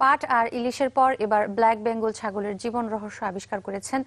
পাট আর ইলিশের পর এবার ব্ল্যাক বেঙ্গল ছাগলের জীবন রহস্য আবিষ্কার করেছেন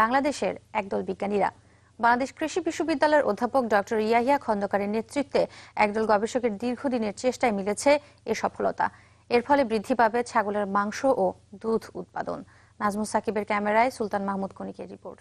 বাংলাদেশের একদল বিজ্ঞানীরা। বাংলাদেশ কৃষি বিশ্ববিদ্যালয়ের অধ্যাপক ডক্টর ইয়াহিয়া খন্দকারের নেতৃত্বে একদল গবেষকের দীর্ঘদিনের চেষ্টায় মিলেছে এ সফলতা। এর ফলে বৃদ্ধি পাবে ছাগলের মাংস ও দুধ উৎপাদন। নাজমুস সাকিবের ক্যামেরায় সুলতান মাহমুদ কনিকের রিপোর্ট।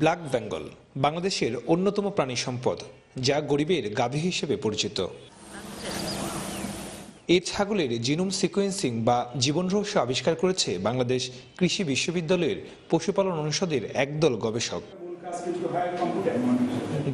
ব্ল্যাক বেঙ্গল, বাংলাদেশের অন্যতম প্রাণী সম্পদ, যা গরিবের গাভী হিসেবে পরিচিত। এই ছাগলের জিনোম সিকোয়েন্সিং বা জীবন রহস্য আবিষ্কার করেছে বাংলাদেশ কৃষি বিশ্ববিদ্যালয়ের পশুপালন অনুষদের একদল গবেষক।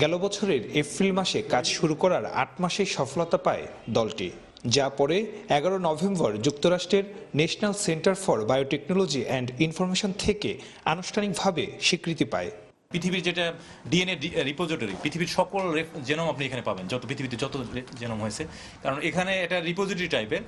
গেল বছরের এপ্রিল মাসে কাজ শুরু করার আট মাসে সফলতা পায় দলটি, যা পরে এগারো নভেম্বর যুক্তরাষ্ট্রের national centre for biotechnology and information থেকে আনুষ্ঠানিকভাবে স্বীকৃতি পায়। পৃথিবীর যেটা ডিএনএ রিপোজিটরি, পৃথিবীর সকল জেনম আপনি এখানে পাবেন, যত পৃথিবীতে যত জেনম হয়েছে। কারণ এখানে এটা রিপোজিটরি টাইপের,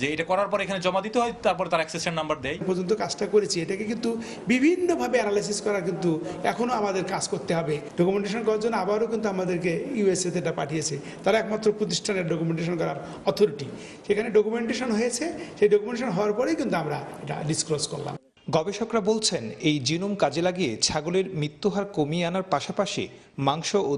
যে এটা করার পর এখানে জমা দিতে হয়, তারপর তার অ্যাক্সেসের নাম্বার দেয়। পর্যন্ত কাজটা করেছি, এটাকে কিন্তু বিভিন্নভাবে অ্যানালাইসিস করা কিন্তু এখনও আমাদের কাজ করতে হবে। ডকুমেন্টেশন করার জন্য আবারও কিন্তু আমাদেরকে ইউএসএতে এটা পাঠিয়েছে। তারা একমাত্র প্রতিষ্ঠানের ডকুমেন্টেশন করার অথরিটি সেখানে ডকুমেন্টেশন হয়েছে, সেই ডকুমেন্টেশন হওয়ার পরেই কিন্তু আমরা এটা ডিসক্লোজ করলাম। গবেষকরা বলছেন, এই জিনোম কাজে লাগিয়ে ছাগলের মৃত্যুহার কমিয়ে আনার পাশাপাশি মাংস ও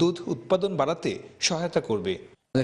দুধ উৎপাদন বাড়াতে সহায়তা করবে।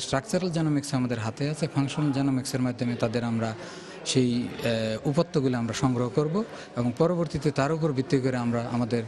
স্ট্রাকচারাল জেনোমিক্স আমাদের হাতে আছে ফাংশনাল জেনোমিক্সের মাধ্যমে তাদের আমরা সেই উপাত্তগুলো আমরা সংগ্রহ করব এবং পরবর্তীতে তার উপর ভিত্তি করে আমরা আমাদের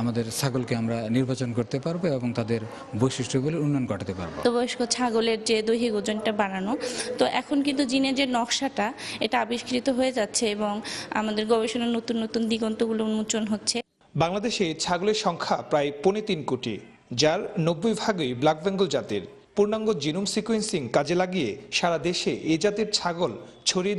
আমাদের ছাগলকে আমরা নির্বাচন করতে পারব এবং তাদের বৈশিষ্ট্যগুলির উন্নয়ন ঘটাতে পারব। তো বয়স্ক ছাগলের যে দৈহিক ওজনটা বাড়ানো তো এখন কিন্তু জিনের যে নকশাটা এটা আবিষ্কৃত হয়ে যাচ্ছে এবং আমাদের গবেষণার নতুন নতুন দিগন্তগুলো উন্মোচন হচ্ছে। বাংলাদেশে ছাগলের সংখ্যা প্রায় পৌনে তিন কোটি যার নব্বই ভাগই ব্ল্যাক বেঙ্গল জাতের। পূর্ণাঙ্গ জিনোম সিকোয়েন্সিং কাজে লাগিয়ে সারা দেশে এ জাতের ছাগল ছড়িয়ে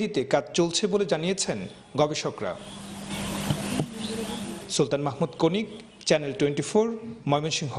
দিতে কাজ চলছে বলে জানিয়েছেন গবেষকরা। Sultan Mahmud Konik channel twenty four, Mymensingh.